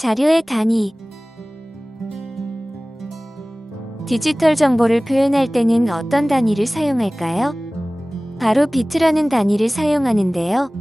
자료의 단위 디지털 정보를 표현할 때는 어떤 단위를 사용할까요? 바로 비트라는 단위를 사용하는데요.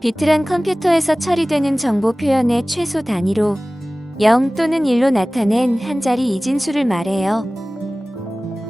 비트란 컴퓨터에서 처리되는 정보 표현의 최소 단위로 0 또는 1로 나타낸 한 자리 이진수를 말해요.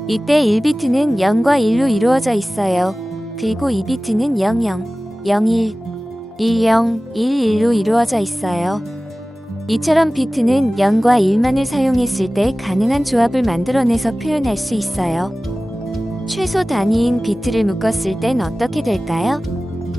이때 1비트는 0과 1로 이루어져 있어요. 그리고 2비트는 00, 01, 10, 11로 이루어져 있어요. 이처럼 비트는 0과 1만을 사용했을 때 가능한 조합을 만들어내서 표현할 수 있어요. 최소 단위인 비트를 묶었을 땐 어떻게 될까요?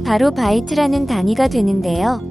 바로 바이트라는 단위가 되는데요.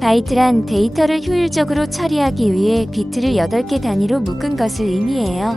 바이트란 데이터를 효율적으로 처리하기 위해 비트를 8개 단위로 묶은 것을 의미해요.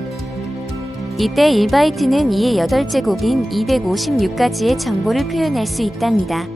이때 1바이트는 2의 8제곱인 256가지의 정보를 표현할 수 있답니다.